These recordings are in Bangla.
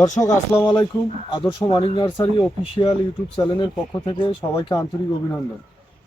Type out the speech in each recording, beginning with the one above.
দর্শক, আসসালামু আলাইকুম। আদর্শ মানিক নার্সারি অফিসিয়াল ইউটিউব চ্যানেলের পক্ষ থেকে সবাইকে আন্তরিক অভিনন্দন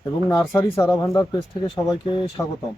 এবং নার্সারি চারা ভান্ডার পেজ থেকে সবাইকে স্বাগতম।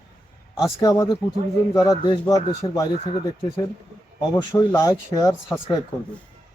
আজকে আমাদের প্রতিবেদন যারা দেশ বা দেশের বাইরে থেকে দেখতেছেন, অবশ্যই লাইক, শেয়ার, সাবস্ক্রাইব করবে।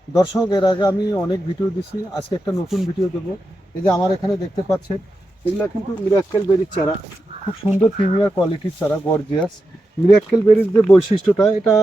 দর্শক, এর আগে আমি অনেক ভিডিও দিছি, আজকে একটা নতুন ভিডিও দেবো। এই যে আমার এখানে দেখতে পাচ্ছেন, এগুলো কিন্তু মিরাক্কেল বেরির চারা। খুব সুন্দর প্রিমিয়ার কোয়ালিটির চারা, গর্জিয়াস। মিরাক্কেল বেরির যে বৈশিষ্ট্যটা, এটা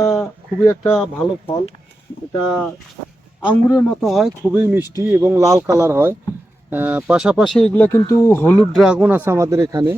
খুবই একটা ভালো ফল। এটা আঙ্গুরের মতো হয়, খুবই মিষ্টি এবং লাল কালার হয়। পাশাপাশি এগুলো কিন্তু হলুদ ড্রাগন আছে আমাদের এখানে।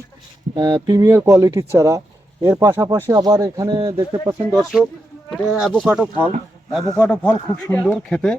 প্রিমিয়ার কোয়ালিটির চারা। এর পাশাপাশি আবার এখানে দেখতে পাচ্ছেন দর্শক, এটা অ্যাভোকাডো ফল। অ্যাভোকাডো ফল খুব সুন্দর খেতে।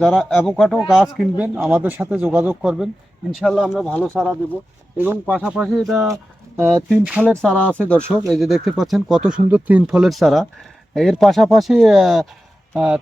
যারা অ্যাভোকাডো গাছ কিনবেন, আমাদের সাথে যোগাযোগ করবেন। ইনশাল্লাহ আমরা ভালো চারা দেব। এবং পাশাপাশি এটা তিন ফলের চারা আছে দর্শক। এই যে দেখতে পাচ্ছেন কত সুন্দর তিন ফলের চারা। এর পাশাপাশি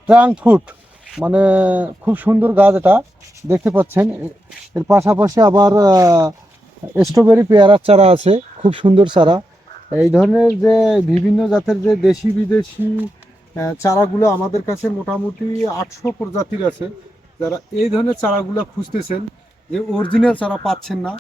ট্রাং ফ্রুট মানে খুব সুন্দর গাছ এটা, দেখতে পাচ্ছেন। এর পাশাপাশি আবার স্ট্রবেরি পেয়ারার চারা আছে, খুব সুন্দর চারা। এই ধরনের যে বিভিন্ন জাতের যে দেশি বিদেশি চারাগুলো আমাদের কাছে মোটামুটি আটশো প্রজাতির আছে। যারা এই ধরনের চারাগুলো খুঁজতেছেন, যে অরিজিনাল চারা পাচ্ছেন না,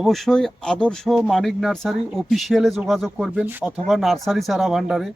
অবশ্যই আদর্শ মানিক নার্সারি অফিসিয়ালে যোগাযোগ করবেন, অথবা নার্সারি চারা ভাণ্ডারে।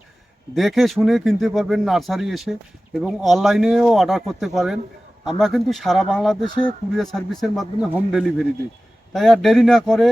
দেখে শুনে কিনতে পারবেন নার্সারি এসে এবং অনলাইনেও অর্ডার করতে পারেন। আমরা কিন্তু সারা বাংলাদেশে কুরিয়ার সার্ভিসের মাধ্যমে হোম ডেলিভারি দিই। তাই আর দেরি না করে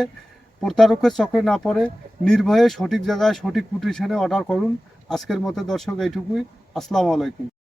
প্রতারকের চক্রে না পড়ে নির্ভয়ে সঠিক জায়গায় সঠিক পুটিশনে অর্ডার করুন। আজকের মতো দর্শক এইটুকুই। আসসালামু আলাইকুম।